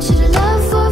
起了风。